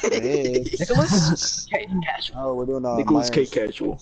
Hey. Nicholas K. Casual. Oh, we're doing uh, Nicholas K. Myers. Casual.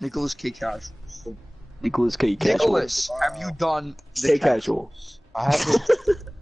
Nicholas K. Casual. Nicholas K. Casual. Nicholas, have you done the K. Casual. I haven't.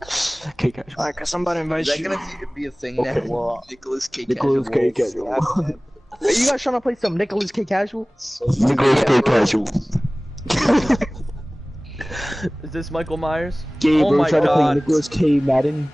K. Casual. Alright, cause somebody Is invites that you. gonna be, be a thing Okay. now? Well, Nicholas K. Nicholas K. Casual. Casual. Are you guys trying to play some Nicholas K. Casual? Nicholas K. Casual. Is this Michael Myers? Gabe, Oh we're my trying to play Nicholas K. Madden.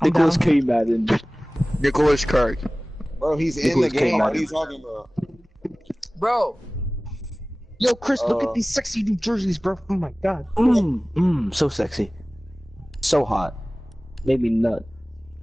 I'm Nicholas down. K. Madden. Nicholas Kirk. Bro, he's in Nicholas the game. What are you talking about? Bro, Yo, Chris, look Uh, at these sexy New Jerseys, bro. Oh my god. Mmm, mmm, so sexy. So hot. Made me nut.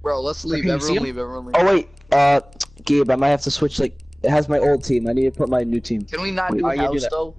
bro, let's leave. Can you Everyone leave. Everyone leave. Oh wait, uh, Gabe, I might have to switch, like, it has my old team. I need to put my new team. Can we not Wait, do yeah, do house though?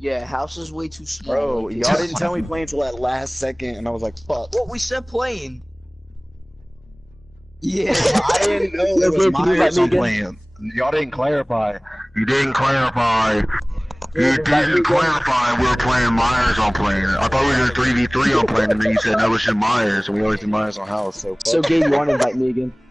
Yeah, house is way too small. Bro, y'all didn't tell me playing until that last second, and I was like, fuck. What we said playing. Yeah. I didn't know it was Myers on playing. Y'all didn't clarify. You didn't clarify. You didn't clarify we were playing Myers on playing. I thought we were doing 3v3 on playing, and then you said no, it's just Myers, and we always do Myers on house, so fuck. So, Gabe, you want to invite me again?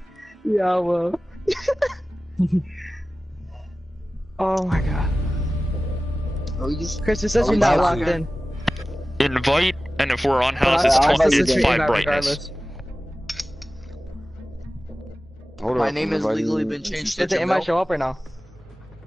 Yeah, well. oh my god. Bro, you just Chris, it says Oh, you're not my locked in. Invite, and if we're on house, But it's, 20, it's five brightness. regardless. Hold My up, name has legally been changed to Did the invite show up right now?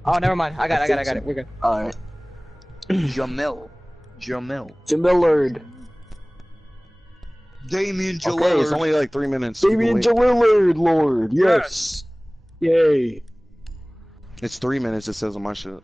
Oh, never mind. I got it, I got it, I got it. We're good. Alright. Jamil. Jamil. Jamillard. Damian Okay, it's only like three minutes. Damian Wait. Jamillard, Lord. Yes. Yay. It's three minutes, it says on my shit.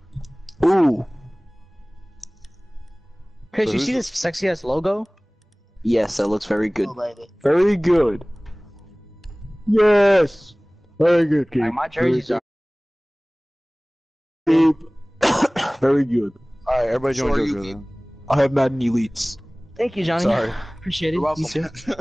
Ooh. Chris, So you see the- this sexy ass logo? Yes, that looks very good. Oh. Very good. Yes. Very good, Gabe. Like, my jerseys are. Gabe. very good. Alright, everybody join are you JoJo keep- then. I have Madden Elites. Thank you, Johnny. Sorry. Appreciate it. You're welcome. Too.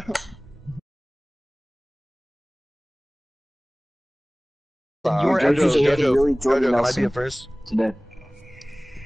Uh, Your Jojo, jerseys are looking Jojo, really Jordan Jojo, can I be Nelson first? today.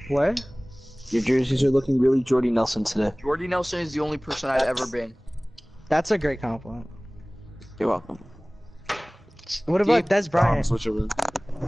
What? Your jerseys are looking really Jordy Nelson today. Jordy Nelson is the only person I've ever been. That's a great compliment. You're welcome. What about Dez Bryant? switch over.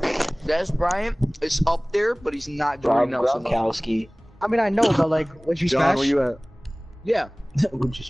Dez Bryant is up there, but he's not Jordy Rob Nelson. Gronkowski. I mean, I know, but like, would you John, smash? where you at? Yeah, Would you-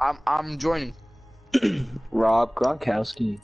I'm I'm joining. Rob Gronkowski.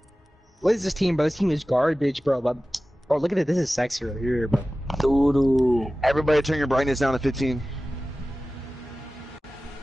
What is this team, bro? This team is garbage, bro. But, bro, look at it. This is sexy right here, bro. Doodoo. Everybody turn your brightness down to 15.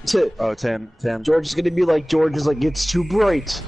Tip. Oh, 10. 10. George is gonna be like George is like it's too bright.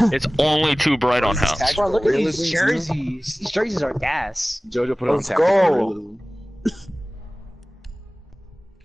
It's only too bright on house. Bro, look at these jerseys. These jerseys are gas. Jojo put on Let's tactical go. realism.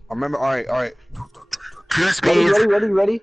I remember, alright, alright. Two Ready, speeds, ready, ready, ready.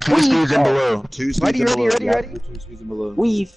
two speeds and below. Two speeds Ready, and ready, below. ready, Yeah, ready? Two speeds and below. Weave.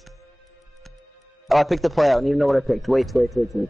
Oh, I picked the play. I don't even know what I picked. Wait, wait, wait, wait.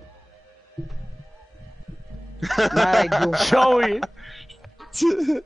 Nah, Joey,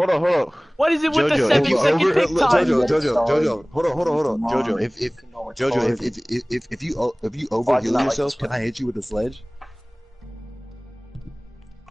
hold on, hold on. what is it with the Jojo, seven over- second over- tick look, time? Jojo, Jojo, Jojo, hold on, hold on, hold on, Jojo. If if Jojo, if if if if, if you o- if you Oh, overheal not like yourself, this can I hit you with a sledge?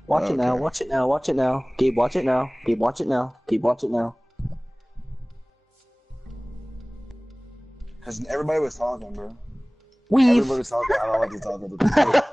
Watch it now. Watch it now. Watch it now. Gabe, watch it now. Gabe, watch it now. Gabe, watch it now. Because everybody was talking, bro. Weave. Everybody was talking. I don't like to talk about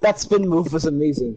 that spin move was amazing.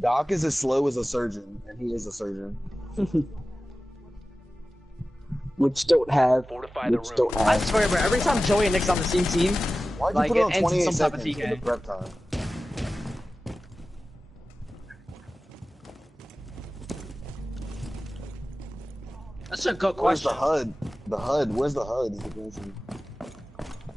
Doc is as slow as a surgeon, and he is a surgeon. Which don't have. Fortify Which room. don't I swear, bro. Every time Joey and Nick's on the same team, Why'd you Like, put it on it ends in some type of seconds the TK. prep time? that's a good Where's the question. HUD? The HUD. Where's the HUD? Is the question.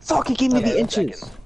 Fuck, he gave me the inches. seconds.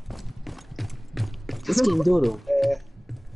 This game doodle. Uh,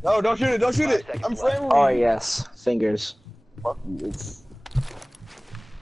no, don't shoot it! Don't shoot it! I'm seconds left. framing. Ah, oh yes, fingers. Fuck! It's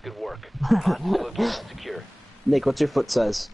Good work. Secure. Nick, what's your foot size?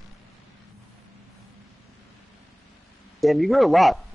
Damn, you grew a lot.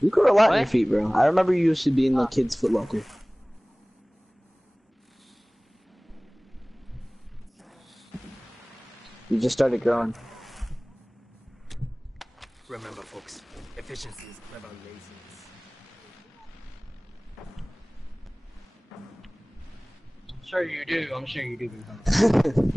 You grew a lot in your feet, bro. I remember you used to be in the kids' Foot Locker. You just started growing. Remember, folks, efficiency is clever laziness. I'm sure you do. I'm sure you do.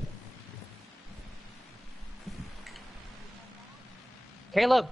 Caleb.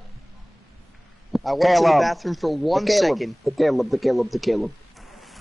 I went to the bathroom for one the Caleb, second. The Caleb, the Caleb, the Caleb.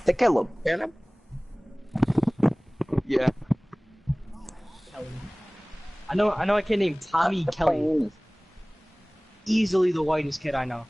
The Caleb. Caleb? Yeah. I know. I know. I can't name Tommy uh, Kelly. Easily the whitest kid I know.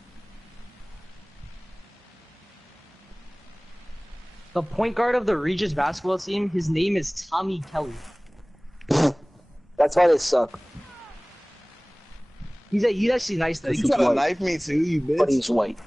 The point guard of the Regis basketball team. His name is Tommy Kelly. That's why they suck. He's a, he's actually nice though. He's He's- white. knife me too, you bitch. But he's white.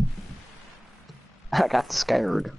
I got scared.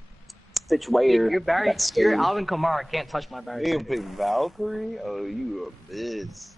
Bitch, You're, you're Barry. Got scared. You're Alvin Kamara. Can't touch my Barry. You pick Valkyrie? Oh, you a bitch.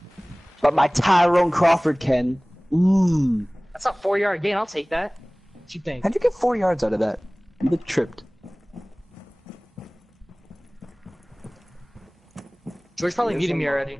But my Tyrone Crawford can. Mmm. That's a four yard gain. I'll take that. What you think? How'd you get four yards out of that? You look tripped. George probably muted me already.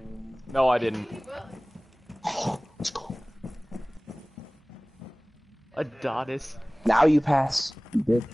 No, I didn't. Let's go. Adonis. Now you pass. You did.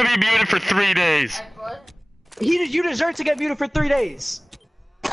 Had me muted for three days. He, did, you deserve to get muted for three days.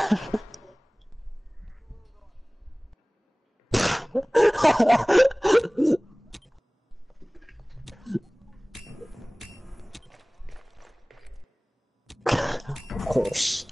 Of course.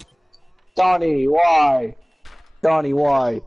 Donnie, why? Donnie, why?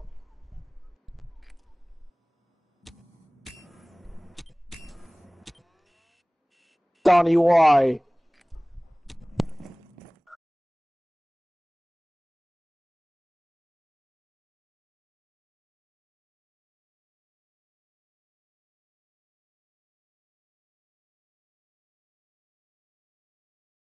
Donnie, why?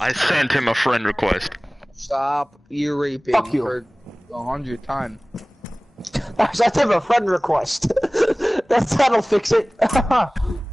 I sent him a friend request. Stop you raping Fuck you. for a hundred times. I sent him a friend request. That's that'll fix it.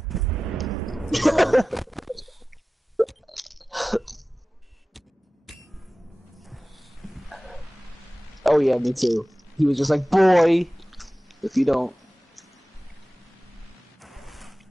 oh yeah, me too. He was just like, boy, if you don't,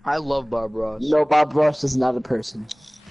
I love Bob Ross. no, Bob Ross is not a person.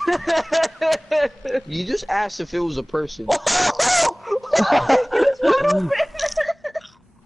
You just asked if it was a person.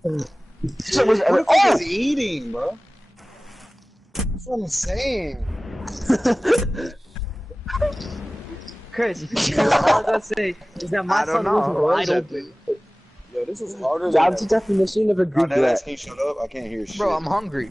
So was, What the fuck oh! is eating, bro? That's what I'm saying. Chris, all I gotta say is that my don't son was know. wide open. Yo, this is harder than Job's a definition of a good that ass rat. can you shut up? I can't hear shit. Bro, I'm hungry.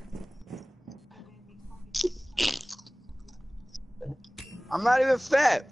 I'm not even fat.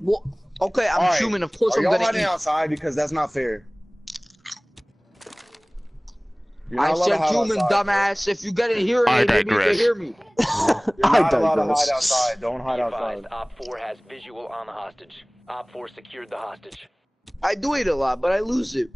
Well, okay, I'm Alright, human. Of course, Are I'm y'all gonna hiding eat. outside? Because that's not fair. You're not I allowed to said human, dumbass. If you couldn't hear me, I maybe you digress. can hear me. You're I not allowed to digress. hide outside. Don't hide outside. Op 4 has visual on the hostage. Op 4 secured the hostage. I do it a lot, but I lose it.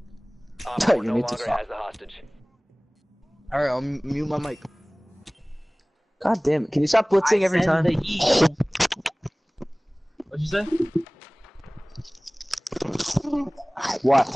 Op You 4 no need longer stop. has the hostage. All right, I'll mute my mic. God damn it! Can you stop blitzing I every time? the. What'd you say? What?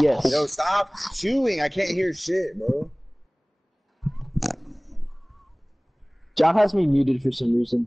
Yes. Yo, stop chewing. I can't hear shit, bro. John has me muted for some reason.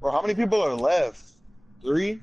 Bro, how many people are left? Three?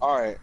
Alright.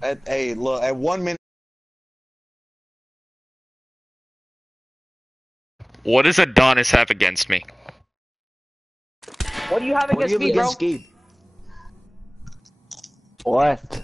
At hey, look, at one minute What does Adonis have against me? What do you have against you have me, bro? against Gabe? What?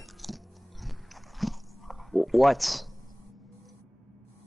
What?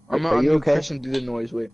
I'm Are gonna you okay? Chris and do the noise. Wait.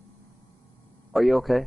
Are you okay?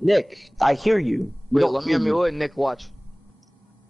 Nick, I hear you. You Wait, don't let me hear unmute it. Nick, watch.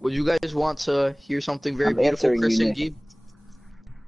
Would you guys want to hear something very I'm beautiful, answering Chris you, and Nick. Gabe?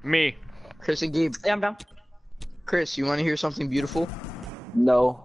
Me. Chris and Gabe. Yeah, I'm down. Chris, you want to hear something beautiful? No.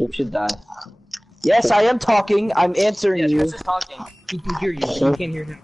Hope should die. Yes, I am talking. I'm answering Yes, you. Chris is talking. He can hear you. You can't hear him.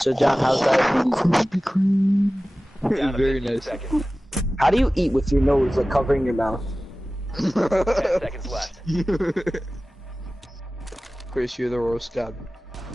So John, how's that? Down Very nice. seconds. How do you eat with your nose like covering your mouth? 10 seconds left. Chris, you're the roast god.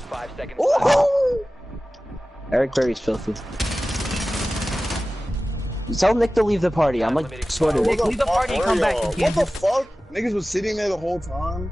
5 seconds left. Eric Berry's filthy. Tell Nick to leave the party. I'm like sort of. Nick, leave the party and come back. What the do- fuck? Niggas was sitting there the whole time.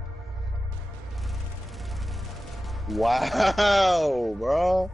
Wow, bro.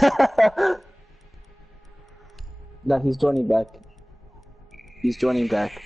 no, he's joining back. He's joining back.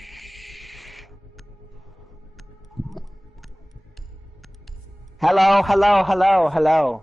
Hello, hello, hello, hello.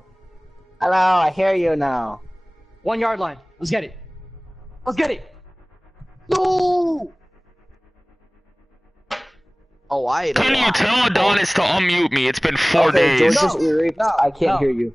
Hello, I hear you now. One yard line. Let's get it. Let's get it. No! Oh, I Can you tell Adonis to unmute me? It's been four Okay, days. George's ear rape. No, I can't no. hear you.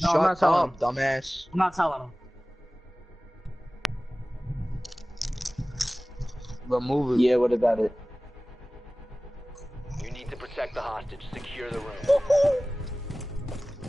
No, I'm Shut not telling up, dumbass. I'm not telling him. Remove it. Yeah, what about it? Hostage. Secure the room.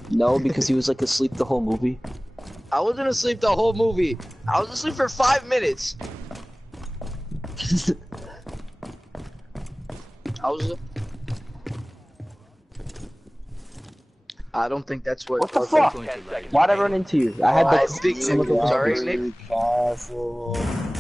No, because he was like asleep the whole movie. I wasn't asleep the whole movie. I was asleep for five minutes. I was. I don't think that's what. What the fuck? going 10 to seconds. Why'd I run into you? I had oh, I like think some of the it was Nick. Castle.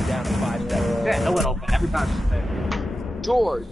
Down 5 seconds. Yeah, no one open. Every time. George.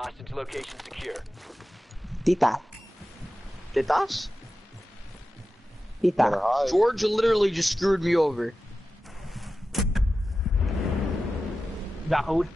Hostage location secure. Tita. Tetas? Tita. George literally just screwed me over. You got.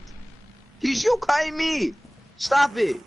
He's yokai me. Stop it,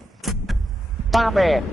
Stop it.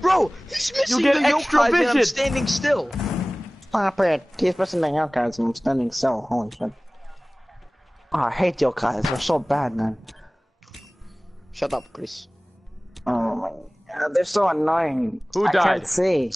bro. He's missing get the extra yokai and I'm vision. standing still. Stop it. He's missing the yokais and I'm standing still. Holy shit. Oh, I hate yokais. They're so bad, man. Shut up, Chris. Oh my god. They're so annoying. Who I died? can't see.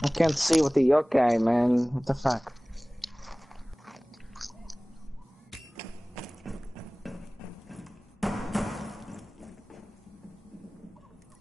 I can't see with the yokai, man. What the fuck?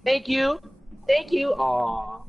Thank you. Thank you. Aw.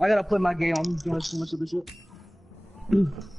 I gotta play my game. I'm doing so much of this shit. 嗯。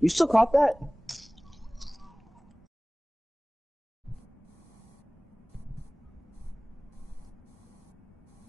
You still caught that?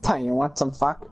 Ty, you want some fuck?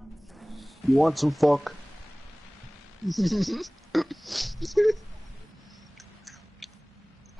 You want some fuck?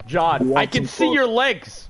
John, I can see fuck? your legs.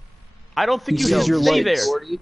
I don't think He you can sees your stay legs. there. Gordy.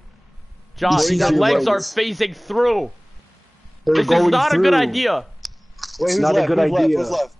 John, sees your your legs are phasing through. They're This is going not a good idea. Wait, who's not a good who's idea. Left?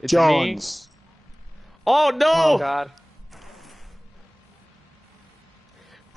Who's left? It's me. Jones. Oh no! Oh, God.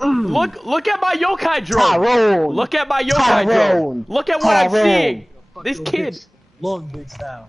Look, look at my yokai drone. Tyrone. Look at my yokai drone. Tyrone. Look at what I'm seeing. This kid. Long big style.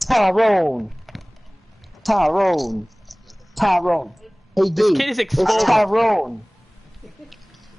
Tyrone. Tyrone. Tyrone. Hey, This dude. kid is It's exposed. Tyrone.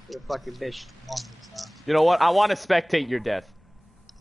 You're a fucking bitch. Long big style. You know what? I want to spectate your death.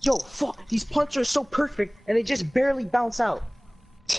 Yo, fuck. These punches are so perfect, and they just barely bounce out.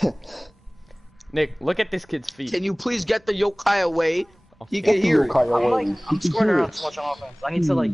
Nick, look at this kid's feet. Can you please get the yokai away? He Get can the hear it. yokai I'm like. I'm scoring hear around it. too much on offense. I need to like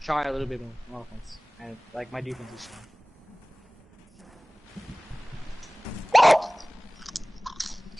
try a little bit more on offense, and like my defense is strong.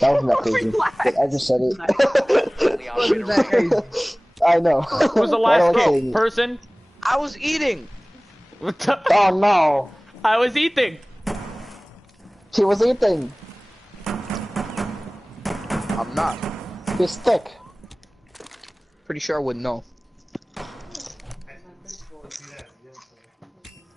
That wasn't that crazy. But I just said it. I know. Who was the last do I say go? it? person? I was eating. What the- Oh no. I was eating. She was eating. I'm not. His stick. Pretty sure I wouldn't know.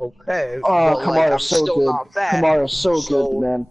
Okay. Oh, well, like, Kamara's so good. not fat. Kamara's so, so- good, man.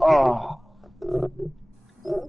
Oh.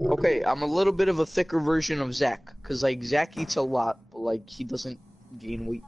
Okay, I'm a little bit of a thicker version of Zach, cause like Zach eats a lot, but like he doesn't gain weight.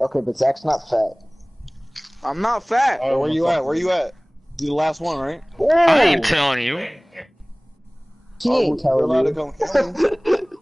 Okay, but Zach's not fat. I'm not fat. Alright, where you at? Where you at? You the last one, right? I ain't telling you. He Oh, ain't you're to telling come you.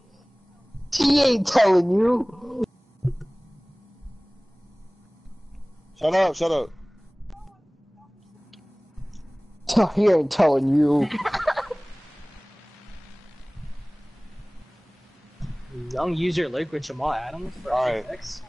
He ain't telling you. Shut up, shut up. He ain't telling you. Young user liquid Jamal Adams for Alright. X.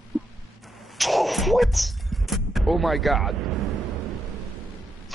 What? Oh my god.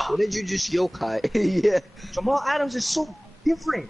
What did you just yokai? yeah. Jamal Adams is so different.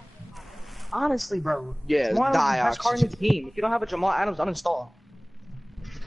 Honestly, bro. Yeah, Jamal Adams is the die best card in the oxygen. team. If you don't have a Jamal Adams, uninstall.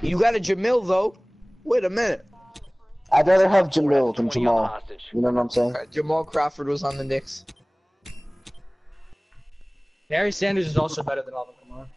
You got a Jamil though. Wait a minute. I'd rather have Jamil than 20 on the Jamal. You know what I'm saying? Uh, Jamal Crawford was on the Knicks. Barry Sanders is also better than Alvin Kamara.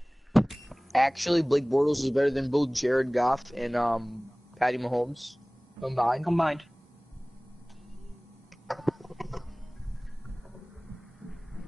Actually, Blake Bortles is better than both Jared Goff and um Patty Mahomes combined. Combined.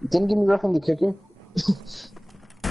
Didn't give me roughing the kicker.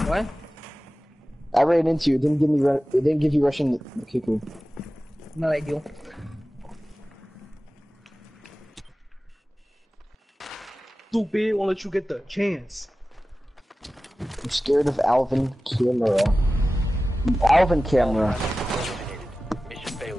What? I ran into you. Didn't give me. Ru- it didn't give you rushing the, the kicker. No ideal. Stupid, won't let you get the chance. I'm scared of Alvin Kamara. Alvin Kamara.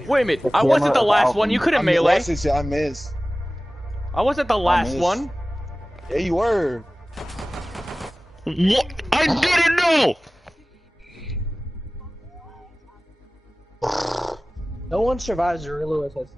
Mission failure. Wait a minute. I wasn't the last of one. You couldn't I melee. missed. Last I missed. I wasn't the last one. Yeah, you were. What? I didn't know. No one survives a real OSS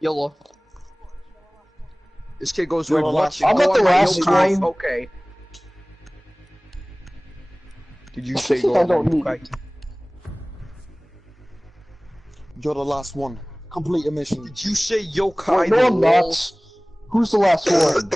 Yellow. This kid goes You're with the what last you one. I'm go at the last yokai. one. Okay. Did you say I go on my don't need- yokai? You're the last one. Complete a mission. Did you say yokai? Wait, no, the I'm not. Who's the last one?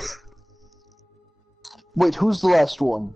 Wait, who's the last one?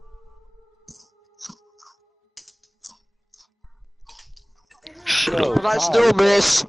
Yo, But I still miss.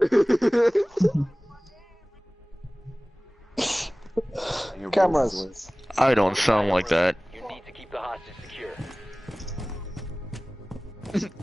Cameras. I don't sound like that. The hostage secure.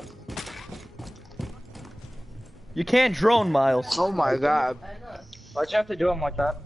You can't drone, Miles. oh my god. Why'd you have to do him like that?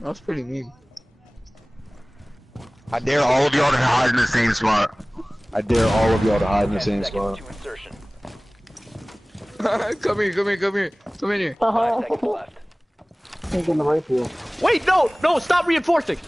That's pretty mean. I dare all of y'all to hide in the same spot. I dare all of y'all to hide in the same spot. come here, come here, come here. Come in here. Five seconds left. Taking the rifle. Wait, no, no, stop reinforcing.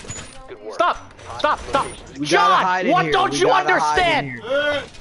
Good work. Stop, stop, stop. We John, what here. don't We you gotta hide in understand?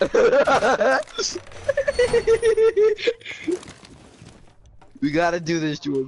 we gotta do this, George.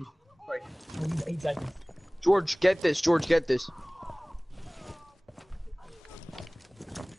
Eight seconds. George, get this. George, get this.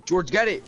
George, get it.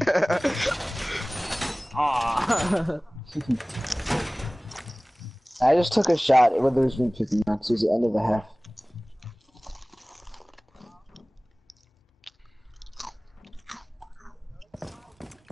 Ah. I just took a shot where there's been 50 minutes. It was the end of the half.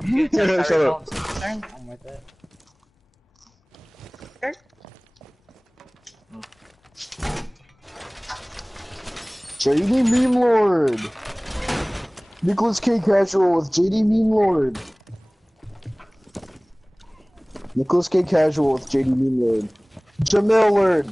Shut up. I'm with it. JD Meme Lord! Nicholas K. Casual with JD Meme Lord. Nicholas K. Casual with JD Meme Lord. Jamil Lord.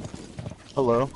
Hello.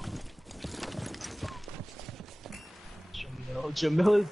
Jamil, Jamil is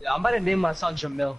Yeah, I'm about to name my son Jamil.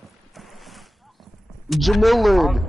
Jamil Jamillard.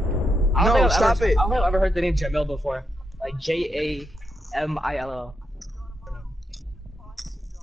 I don't No, think I've stop ever, it. I don't think I've ever heard the name Jamil before. Like J A M I L L.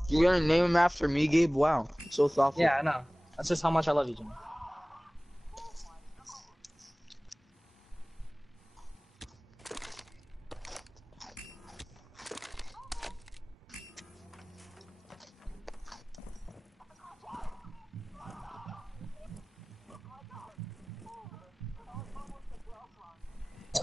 You're gonna name him after me, Gabe? Wow, so thoughtful. Yeah, I know. That's just how much I love you, Jamil.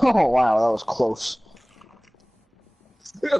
Oh wow, that was close.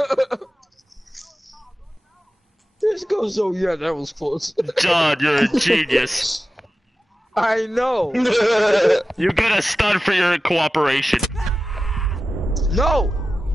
this goes so yeah, that was close. John, you're a genius. I know. You get a stun for your cooperation. No.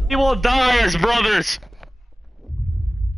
We will die as brothers.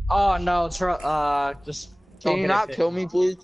Oh no, tr- uh, just. Can you not kill me, please?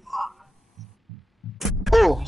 Oh,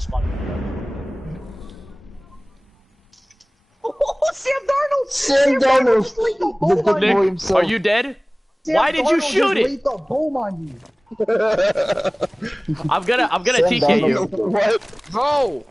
Oh, Sam Darnold. Sam Darnold, the big boy Nick, himself. are you dead? Why did you shoot it? The boom on you. I'm gonna, I'm gonna Sam TK you. Darnold. What? No.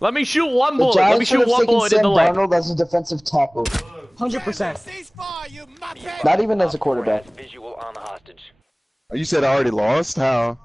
Let me shoot one The bullet. Let me shoot one taken bullet in the leg. Darnold as a defensive tackle, Hundred percent. not even as a quarterback. Visual on the hostage. You said I already lost? How?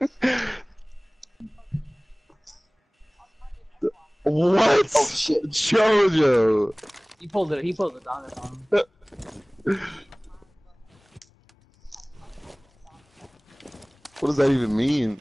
what? Oh shit! Jojo. He pulled it. He pulled it down. Um, What does that even mean?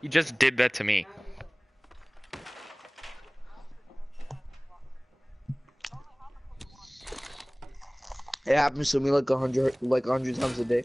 You just did that to me. It happens to me like a hundred, like a hundred times a day.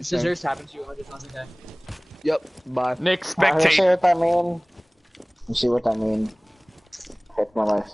scissors happen to you a hundred times a day. Yep. Bye. Nick, Alright, let's see spectate. what that mean. Let's see what I mean. Heck my life.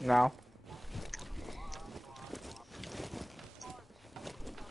Now.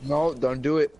No, don't do it.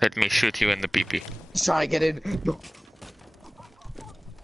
Let me shoot you in the PP. He's trying to get in. No.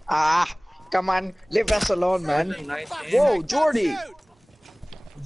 Ah, come on, leave us alone, man. Nice. Whoa, Jordy.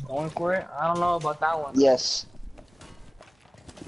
Going for it. I don't know about that one. Yes,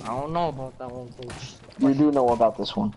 I don't know about that one, coach. you do know about this one.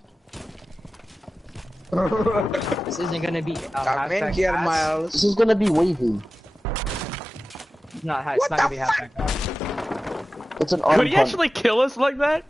This isn't gonna be. Uh, Come in here, ass. Miles. This is gonna be wavy. It's not. It's What not gonna be the hashtag. ass. It's an arm Could he punt. actually kill us like that?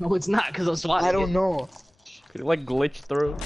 No, it's not because I'm swatting. I don't know. Could he like glitch through?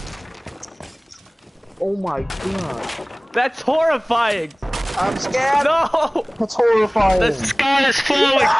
Oh my god. That's horrifying. I'm scared. No, That's horrifying. the sky is falling.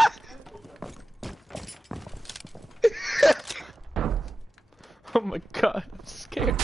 oh my god, I'm scared.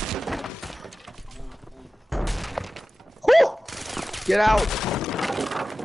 Get out.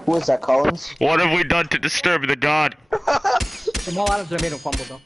Who is that, Collins? What have we done to disturb the god? Jamal Adams would have made him fumble though.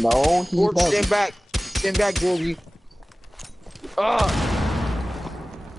No, he Gord, doesn't. stand back. Stand back, Jordy. Ugh.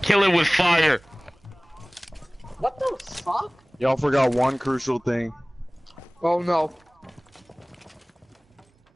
Kill it with fire. What the fuck? Y'all forgot one crucial thing. Oh no.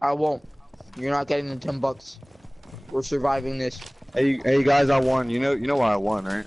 I won't. You're not getting the 10 bucks. We're surviving this. Hey, hey guys, I won. You know, you know why I won, right?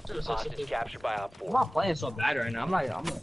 Captured by Op I'm not playing so bad right now. I'm not. I'm. Not,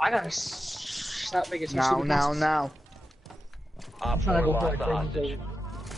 I gotta stop making some Now, now, passes. now. I'm trying to go for a the hostage.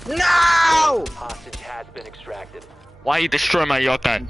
play. No! Hostage has been extracted. Why you destroy my yokai?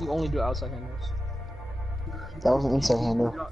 You only do outside handles. That was an inside hander.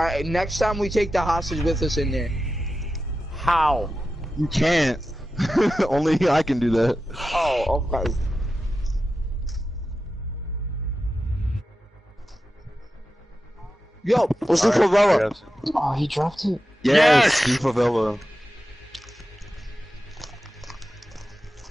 Alright, next time we take the hostage with us in there. How? You can't. Only I can do that. Oh, okay. Yo, Where's the favela? Oh, he dropped it. Yes, Yes! Steve Favela.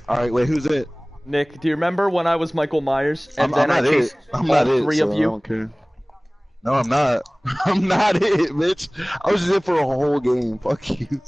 Alright, wait, who's it? Nick, do you remember when I was Michael Myers and I'm, I'm then I not chased it. I'm all not it. three so of I you? Don't care. No, I'm not. I'm not it, bitch. I was just in for a whole game. Fuck you.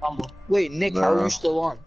Fumble. wait, Nick, how are you still on?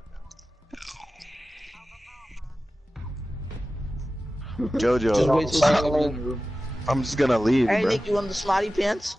Just Jojo, wait till she's in the room. I'm just gonna leave, Hey, bro. Nick, you want the smarty pants?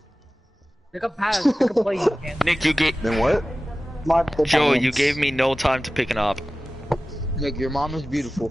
Pick up pass. Pick up play. Nick, you get Then what? my Joe, you gave me no time to pick it up. Nick, your mom is beautiful.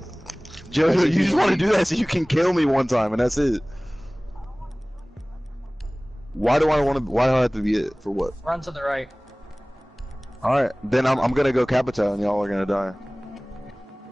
Jojo, you just want to do that so you can kill me one time, and that's it. Why do I want to? Why do I have to be it? For what? Run to the right. All right, then I'm I'm gonna go Capitão, and y'all are gonna die.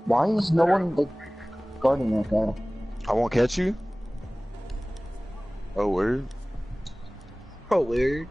Why is no one like guarding that guy? I won't catch you. Oh, weird. Oh, weird.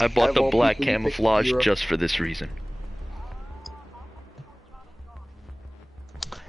I bought I the black camouflage just for this reason.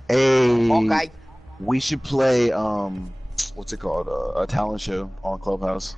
Hey, Okay. We should play um, what's it called? Uh, a talent show on Clubhouse.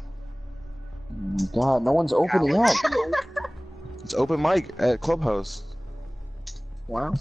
Oh God, no one's opening up. It's open mic at Clubhouse. Wow.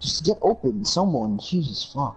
Just get open, someone. Jesus fuck.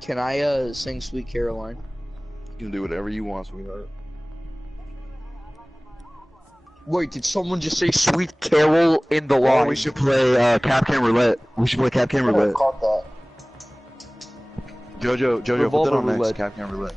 Can I uh sing Sweet Caroline? You can do whatever you want, sweetheart. Wait, did someone just say Sweet Carol in the Oh, line? we should play uh, Capcan Roulette. We should play Capcan I Roulette. caught that. Jojo, Jojo, put Revolver that on next. roulette. Capcan Roulette.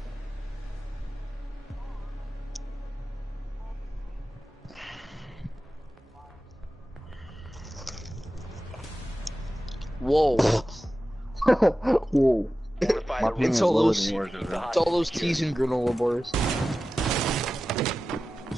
Whoa. Whoa. Fortify My the ping room. is all those- than yours, Keep the Jojo. It's all those hostage teas and granola bars.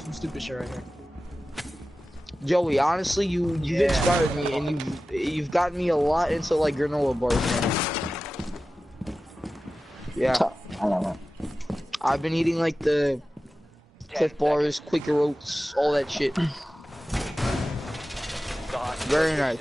Some stupid shit right here. Joey, honestly, you you've Yeah. inspired me, and you've you've gotten me a lot into like granola bars. Man. Yeah, I don't know. I've been eating like the Clif bars, Quaker Oats, all that shit. Very nice.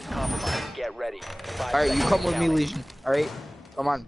Get ready. All right, you come with me. Legion. All right, come on.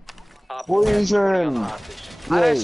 Op four has Legion. putting on the hostage. I Yay.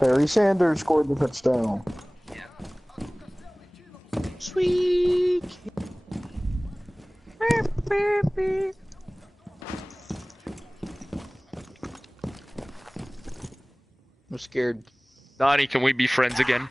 Barry Sanders scored the touchdown. Sweet. Scared. Donnie, can we be friends again?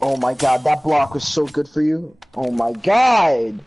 Oh my god, that block was so good for you. Oh my god.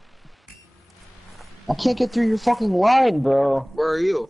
I can't get through your fucking line, bro. Where are you?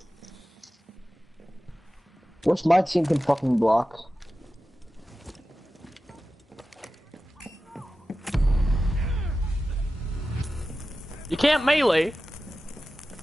Wish my team can fucking block. You can't melee.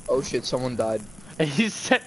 Oh shit, someone died. And he said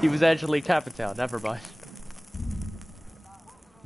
he was actually Capital. Never mind.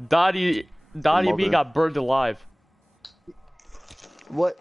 Dottie, Dottie B got burned alive. What?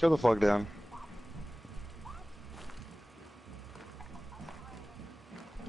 Shut the fuck down.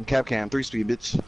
Capcan, three speed, bitch.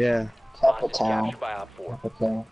Yeah. Hostage Capital. captured by Op 4.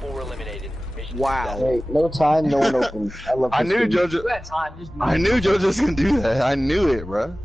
4 eliminated. Wow. successful. Wait, no time, no one open. I love I knew game. Jojo. you had time. Just I knew Jojo was gonna do that. I knew it, bro.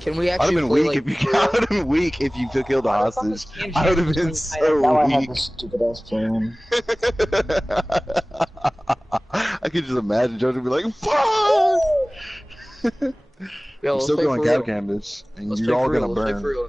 Can we actually? I'd have actually been weak like if you. I'd have been weak if you took killed the Why the fuck hostage. I would have been doing so Now I have weak. stupid ass plan. I could just imagine Jojo be like, "Fuck!" Yo, I'm still play going for real. Capcan, bitch, and Let's you're all real. gonna Let's burn.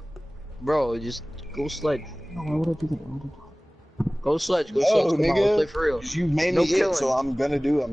Bro, just go sledge. No, why would I do that? Why would I Go sledge. Go No, sledge. Come on, nigga. let's play for real. You made No me it, so. I'm gonna do it.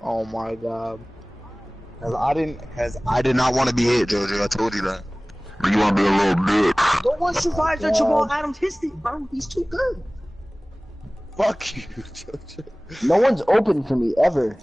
Oh my god. Cause I didn't. Cause I did not want to be hit, Jojo. I told you that. You want to be a little bitch? No one survives that Jamal Adams hits it, bro. He's too good. Fuck you, Jojo. No one's open for me ever.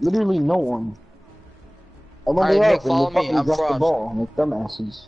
Literally no one. And when Alright, they are Nick, open, follow they me. I'm drop the frost. ball like dumbasses.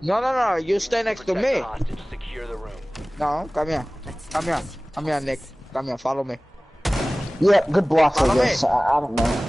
No, no, no. You stay next to me. hostage. Secure the room. No, come here. Come here. Come here, Nick. Come here. Follow me. Yeah, good blocks, I Follow me. guess. I, I don't know.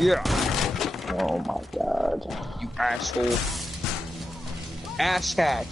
Yeah. Oh my god. You asshole. Ass hatch.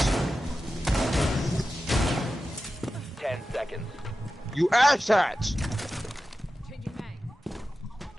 You ass hatch.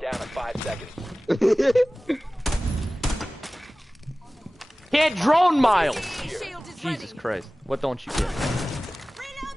Down to 5 seconds. Can't drone Miles. Here. Jesus Christ. What don't you get?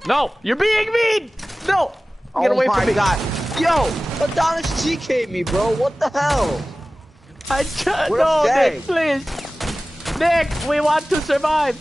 No, you're being mean. No, get oh away from me. god. Yo, Adonis TK me, bro. What the hell? I just What no, a Nick, day. please. Nick, we want to survive.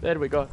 There we go.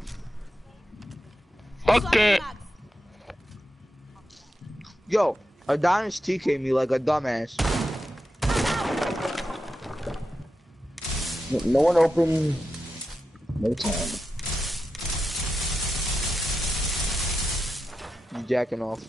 Okay. Yo, Adonis TK me like a dumbass. No one open. No time. You jacking off.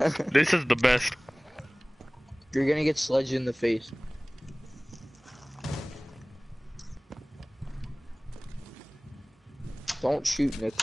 This is the best. You're gonna get sledged in the face. Don't shoot, Nick.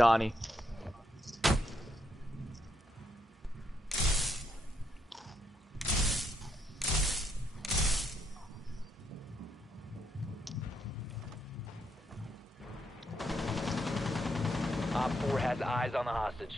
Donnie. Op 4 has eyes on the hostage.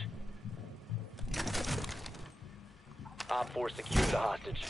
Op 4 secured the hostage.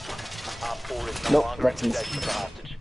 Op 4 is no Nope, longer in possession of the hostage.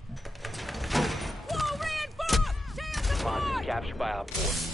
Hostage captured by Op 4.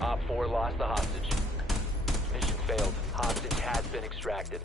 Op 4 lost the hostage. Mission failed. Hostage has been extracted.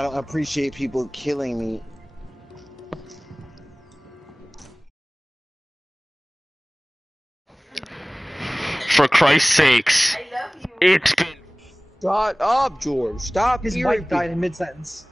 I don't appreciate people killing me. For Christ's sakes. It's been Shut up, George. Stop His hearing wife died in mid sentence.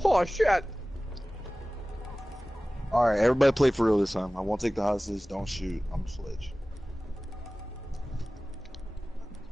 oh shit. All right, everybody play for real this time. I won't take the hostage. Don't shoot. I'm sledge.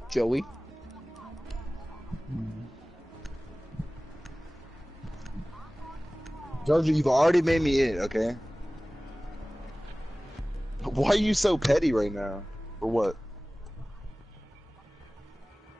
Joey. Georgia, you've already made me it. Okay. Why are you so petty right now? Or what?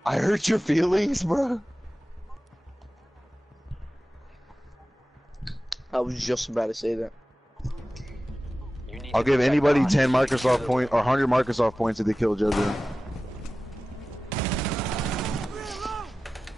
I hurt your feelings, bro. I was just about to say that. I'll give anybody 10 Microsoft points or 100 Microsoft points if they kill JoJo.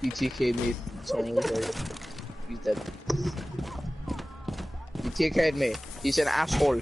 He TK'd me. Someone he's dead. He TK'd me. He's an asshole.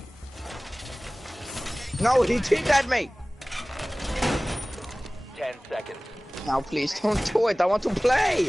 No, he TK'd me. 10 seconds. Now please don't do it. I want to play.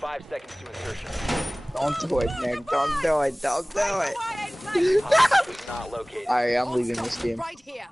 5 seconds to insertion. Don't do it, Nick. Don't do it. Don't do it. Hostage was not located. Alright, I'm leaving this game. Right here.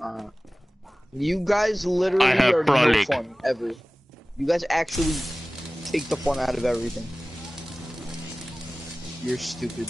Uh, you guys literally are no frolic. fun ever. You guys actually take the fun out of everything. You're stupid.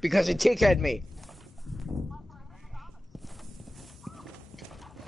Because he ticked me.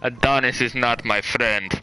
Adonis is not my friend.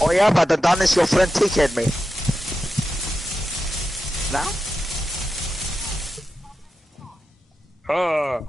Oh yeah, but Adonis, your friend ticked me. Now? Uh.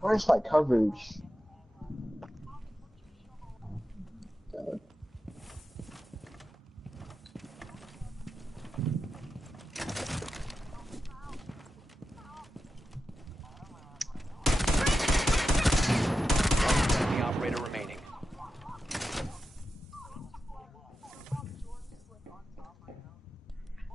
Where's my coverage?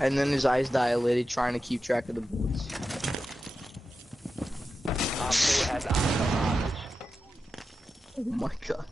And then his eyes dilated trying to keep track of the bullets. Um, Op 4 has eyes on hostage. Oh my god.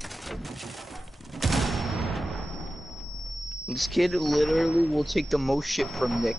This kid literally will take the most shit from Nick.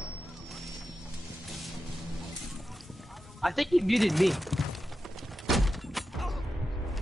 I think he muted me.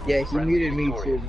Yeah, he muted me too.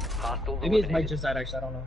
Maybe his mic just died. Actually, I don't know.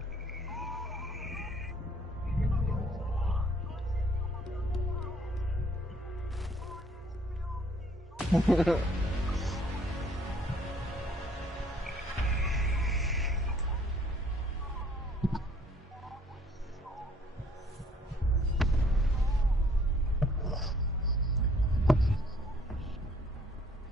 Is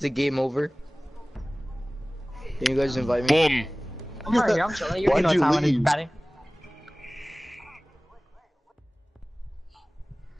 the game over? Can you guys invite me? Boom. I'm right here. I'm chilling. You're Why'd you know you time when he's leave?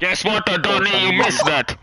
Guess what, Adoni? You missed that.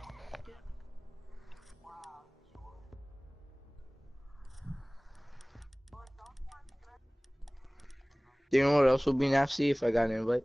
Do you know what else would be nasty if I got an invite?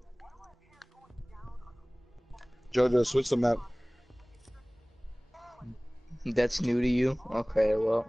Jojo, switch the map. That's new to you? Okay, well,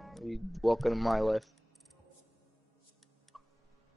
welcome to my life.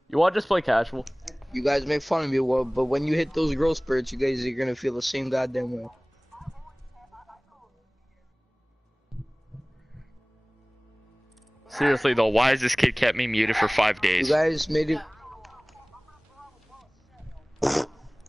You want to just play casual? You guys make fun of me, well, but when you hit those growth spurts, you guys are gonna feel the same goddamn way. Seriously though, why has this kid kept me muted for five days? You days? guys made it.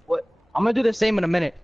What? I'm gonna do the same in a minute.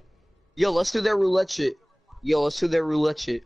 Yo, let's do that roulette shit. Yo, let's do that roulette shit.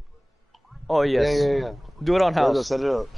Oh yes. Yeah, yeah, yeah. Do it on house. set it up.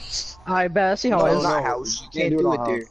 I bet. See how No, it it's is. not house. You you can't can't do do it it on there.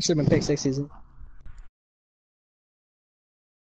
Should have been pick six season.